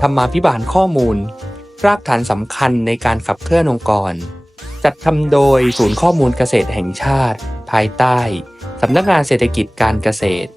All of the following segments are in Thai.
ธรรมาภิบาลข้อมูล รากฐานสำคัญในการขับเคลื่อนองค์กร จัดทำโดยศูนย์ข้อมูลเกษตรแห่งชาติ ภายใต้สำนักงานเศรษฐกิจการเกษตร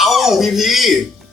เอ้าพี่พี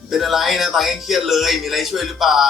เป็นอะไรนะตาเครียดๆเลย มีอะไรช่วยหรือเปล่า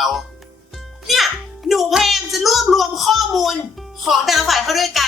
เนี่ย หนูพยายามจะรวบรวมข้อมูลของแต่ละฝ่ายเข้าด้วยกัน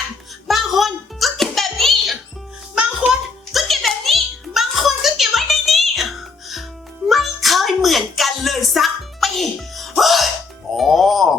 กันเลยสักปีเฮ้ยอ๋อ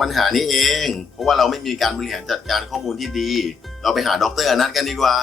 ปัญหานี้เอง เพราะว่าเราไม่มีการบริหารจัดการข้อมูลที่ดี เราไปหาด็อกเตอร์อนัทกันดีกว่า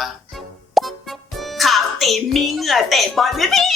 ขาวตีมีเหงื่อเตะบอลไหมพี่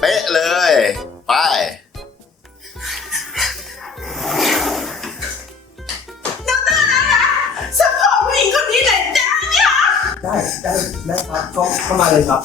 เป๊ะเลย ไปสปอร์ตผู้หญิงคนนี้หน่อยได้ไหมคะได้ได้ได้ครับเข้าเข้ามาเลยครับ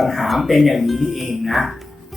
ปัญหามันเป็นอย่างนี้นี่เองนะ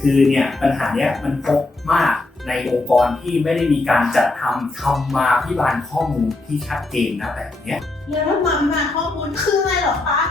คือเนี่ยปัญหาเนี้ยมันพบมากในองค์กรที่ไม่ได้มีการจัดทำทำมาพิบาลข้อมูลที่ชัดเจนนะแบบเนี้ยแล้วมาพิมพ์ข้อมูลคืออะไรเหรอคะ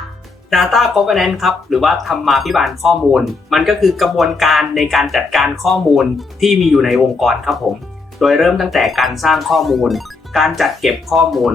Data Governance ครับ หรือว่าธรรมาพิบาลข้อมูล มันก็คือกระบวนการในการจัดการข้อมูลที่มีอยู่ในองค์กรครับผม โดยเริ่มตั้งแต่การสร้างข้อมูล การจัดเก็บข้อมูล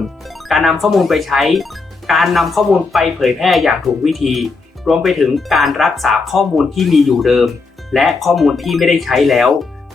การนำข้อมูลไปใช้ การนำข้อมูลไปเผยแพร่อย่างถูกวิธี รวมไปถึงการรักษาข้อมูลที่มีอยู่เดิม และข้อมูลที่ไม่ได้ใช้แล้ว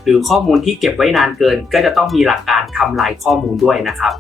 หรือข้อมูลที่เก็บไว้นานเกิน ก็จะต้องมีหลักการทำลายข้อมูลด้วยนะครับ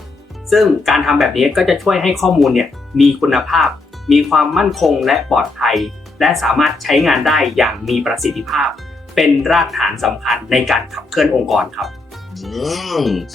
ซึ่งการทำแบบนี้ก็จะช่วยให้ข้อมูลเนี่ยมีคุณภาพ มีความมั่นคงและปลอดภัย และสามารถใช้งานได้อย่างมีประสิทธิภาพ เป็นรากฐานสำคัญในการขับเคลื่อนองค์กรครับ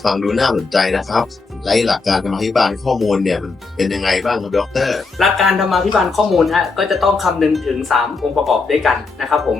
ฟังดูน่าสนใจนะครับไล่หลักการกรรมาธิบาลข้อมูลเนี่ยมันเป็นยังไงบ้างครับด็อกเตอร์หลักการธรรมาภิบาลข้อมูลฮะก็จะต้องคำนึงถึง 3 องค์ประกอบด้วยกันนะครับผม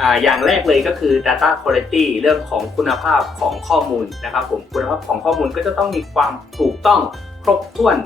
อาอย่างแรกเลยก็คือ data quality เรื่องของคุณภาพของข้อมูลนะครับผมคุณภาพของข้อมูลก็จะต้องมีความถูกต้องครบถ้วน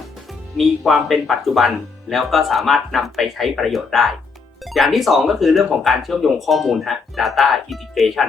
มีความเป็นปัจจุบัน แล้วก็สามารถนำไปใช้ประโยชน์ได้ อย่างที่ 2 ก็คือเรื่องของการเชื่อมโยงข้อมูลฮะ data integration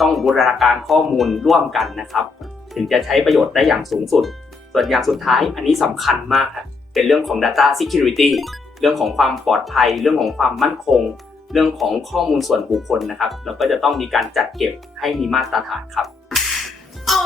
ต้องบูรณาการข้อมูลร่วมกันนะครับ ถึงจะใช้ประโยชน์ได้อย่างสูงสุด ส่วนอย่างสุดท้ายอันนี้สำคัญมากครับเป็นเรื่องของ data security เรื่องของความปลอดภัย เรื่องของความมั่นคง เรื่องของข้อมูลส่วนบุคคลนะครับแล้วก็จะต้องมีการจัดเก็บให้มีมาตรฐานครับอ๋อ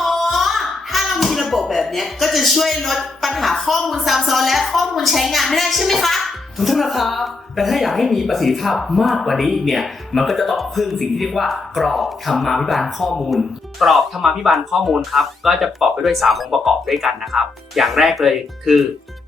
ถ้าเรามีระบบแบบเนี้ยก็จะช่วยลดปัญหาข้อมูลซ้ำซ้อนและข้อมูลใช้งานไม่ได้ใช่ไหมคะทุกท่านนะครับ แต่ถ้าอยากให้มีประสิทธิภาพมากกว่านี้เนี่ย มันก็จะต้องเพิ่มสิ่งที่เรียกว่ากรอบธรรมาภิบาลข้อมูล กรอบธรรมาภิบาลข้อมูลครับ ก็จะประกอบไปด้วย 3 องค์ประกอบด้วยกันนะครับ อย่างแรกเลยคือ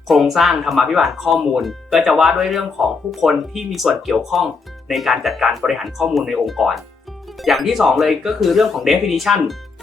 โครงสร้างธรรมาภิบาลข้อมูล ก็จะว่าด้วยเรื่องของผู้คนที่มีส่วนเกี่ยวข้องในการจัดการบริหารข้อมูลในองค์กร อย่างที่ 2 เลยก็คือเรื่องของ definition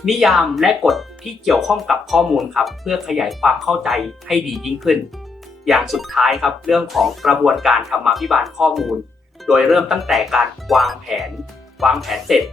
นิยามและกฎที่เกี่ยวข้องกับข้อมูลครับ เพื่อขยายความเข้าใจให้ดียิ่งขึ้น อย่างสุดท้ายครับเรื่องของกระบวนการธรรมาภิบาลข้อมูล โดยเริ่มตั้งแต่การวางแผน วางแผนเสร็จ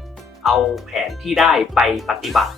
เอาแผนที่ได้ไปปฏิบัติ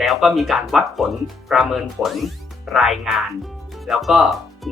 แล้วก็มีการวัดผลประเมินผลรายงาน แล้วก็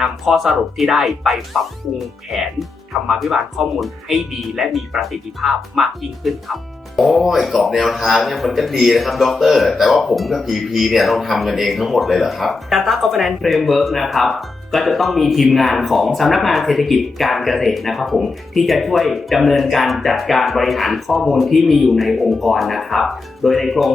นำข้อสรุปที่ได้ไปปรับปรุงแผนธรรมาภิบาลข้อมูลให้ดีและมีประสิทธิภาพมากยิ่งขึ้นครับโอ้ยกรอบแนวทางเนี่ยมันก็ดีนะครับด็อกเตอร์แต่ว่าผมกับพีพีเนี่ยต้องทำกันเองทั้งหมดเลยเหรอครับ Data Governance Framework นะครับ ก็จะต้องมีทีมงานของสำนักงานเศรษฐกิจการเกษตรนะครับผมที่จะช่วยดำเนินการจัดการบริหารข้อมูลที่มีอยู่ในองค์กรนะครับ โดยในโครง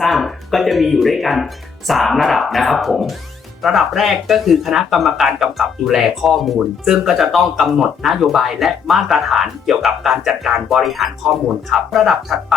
สร้างก็จะมีอยู่ด้วยกัน 3 ระดับนะครับผมระดับแรกก็คือคณะกรรมการกำกับดูแลข้อมูล ซึ่งก็จะต้องกำหนดนโยบายและมาตรฐานเกี่ยวกับการจัดการบริหารข้อมูลครับ ระดับถัดไป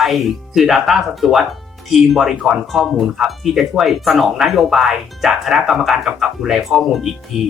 คือ Data Steward ทีมบริกรข้อมูลครับ ที่จะช่วยสนองนโยบายจากคณะกรรมการกำกับดูแลข้อมูลอีกที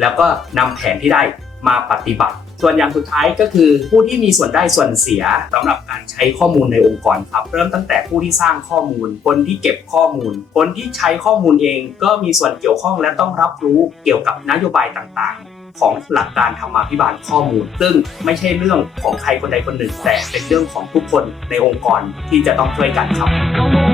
แล้วก็นำแผนที่ได้มาปฏิบัติ ส่วนอย่างสุดท้ายก็คือผู้ที่มีส่วนได้ส่วนเสียสำหรับการใช้ข้อมูลในองค์กรครับ เริ่มตั้งแต่ผู้ที่สร้างข้อมูล คนที่เก็บข้อมูล คนที่ใช้ข้อมูลเองก็มีส่วนเกี่ยวข้องและต้องรับรู้เกี่ยวกับนโยบายต่างๆ ของหลักการธรรมาภิบาลข้อมูล ซึ่งไม่ใช่เรื่องของใครคนใดคนหนึ่ง แต่เป็นเรื่องของทุกคนในองค์กรที่จะต้องช่วยกันครับข้อมูล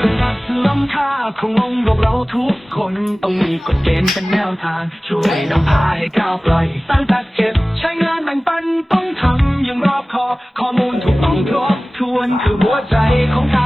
คือสัตว์ล้ำค่าของลงรวมเราทุกคนต้องมีกฎเกณฑ์เป็นแนวทางช่วยนำพาให้ก้าวไกลตั้งแต่เก็บใช้งานแบ่งปันต้องทำอย่างรอบคอบข้อมูลถูกต้องครบถ้วนคือหัวใจของการพัฒน